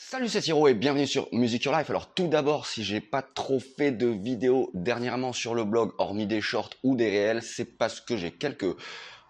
Salut c'est Siro et bienvenue sur Music Your Life. Alors tout d'abord, si j'ai pas trop fait de vidéos dernièrement sur le blog, hormis des shorts ou des réels, c'est parce que j'ai quelques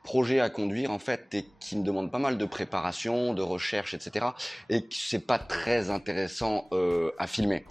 projets à conduire en fait et qui me demandent pas mal de préparation, de recherche, etc. Et que c'est pas très intéressant euh, à filmer.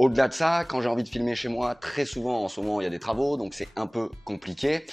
Au-delà de ça, quand j'ai envie de filmer chez moi, très souvent en ce moment il y a des travaux, donc c'est un peu compliqué.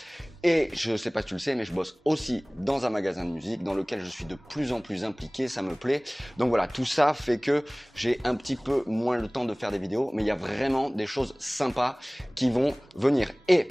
Et je ne sais pas si tu le sais, mais je bosse aussi dans un magasin de musique dans lequel je suis de plus en plus impliqué, ça me plaît. Donc voilà, tout ça fait que j'ai un petit peu moins le temps de faire des vidéos, mais il y a vraiment des choses sympas qui vont venir. Et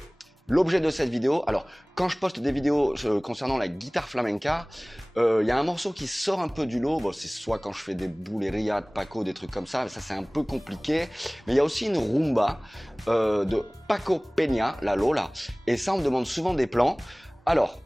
L'objet de cette vidéo, alors quand je poste des vidéos euh, concernant la guitare flamenca, euh, il y a un morceau qui sort un peu du lot. Bon, c'est soit quand je fais des boules riad, Paco, des trucs comme ça, ça c'est un peu compliqué. Mais il y a aussi une rumba euh, de Paco Peña, la Lola, et ça on me demande souvent des plans. Alors,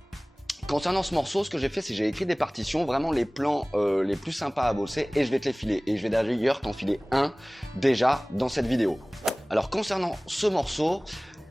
Concernant ce morceau, ce que j'ai fait, c'est j'ai écrit des partitions, vraiment les plans les plus sympas à bosser, et je vais te les filer. Et je vais d'ailleurs t'en filer un déjà dans cette vidéo. Alors concernant ce morceau,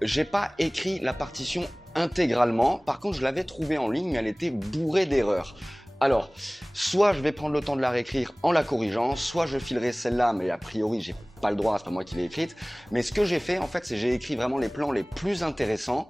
j'ai pas écrit la partition intégralement. Par contre, je l'avais trouvée en ligne, mais elle était bourrée d'erreurs. Alors, soit je vais prendre le temps de la réécrire en la corrigeant, soit je filerai celle-là, mais a priori, j'ai pas le droit, c'est pas moi qui l'ai écrite. Mais ce que j'ai fait, en fait, c'est j'ai écrit vraiment les plans les plus intéressants.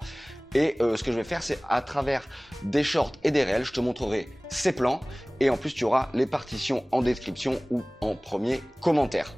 Et euh, ce que je vais faire, c'est à travers des shorts et des réels, je te montrerai ces plans. Et en plus, tu auras les partitions en description ou en premier commentaire.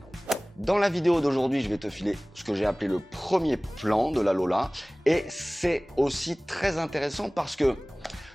Dans la vidéo d'aujourd'hui, je vais te filer ce que j'ai appelé le premier plan de la Lola. Et c'est aussi très intéressant parce que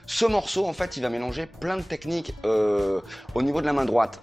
ce morceau, en fait, il va mélanger plein de techniques euh, au niveau de la main droite.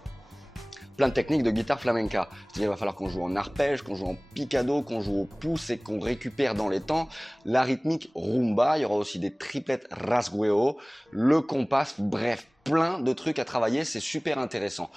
Plein de techniques de guitare flamenca. Qu'il va falloir qu'on joue en arpège, qu'on joue en picado, qu'on joue au pouce et qu'on récupère dans les temps la rythmique rumba. Il y aura aussi des triplettes rasgueo, le compas, bref, plein de trucs à travailler. C'est super intéressant.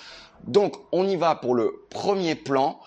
Donc, on y va pour le premier plan.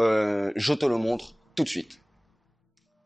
Euh, je te le montre tout de suite.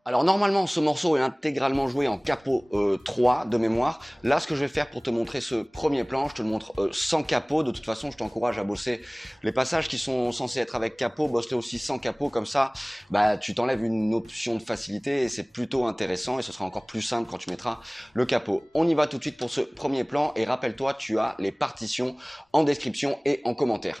Alors normalement ce morceau est intégralement joué en capot 3 euh, de mémoire. Là ce que je vais faire pour te montrer ce premier plan, je te le montre euh, sans capot. De toute façon je t'encourage à bosser les passages qui sont censés être avec capot, bosse-les aussi sans capot comme ça. Bah tu t'enlèves une option de facilité et c'est plutôt intéressant et ce sera encore plus simple quand tu mettras le capot. On y va tout de suite pour ce premier plan et rappelle-toi tu as les partitions en description et en commentaire.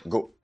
Go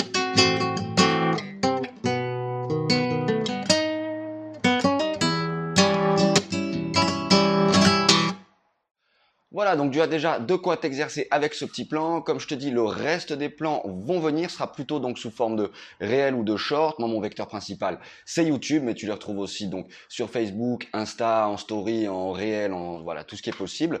Voilà, donc tu as déjà de quoi t'exercer avec ce petit plan. Comme je te dis, le reste des plans vont venir, sera plutôt donc sous forme de réel ou de short. Moi, mon vecteur principal, c'est YouTube, mais tu les retrouves aussi donc sur Facebook, Insta, en story, en réel, en voilà, tout ce qui est possible.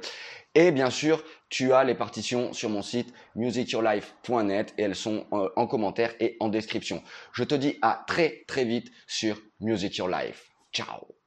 Et bien sûr, tu as les partitions sur mon site musicyourlife.net et elles sont euh, en commentaire et en description. Je te dis à très très vite sur Music Your Life. Ciao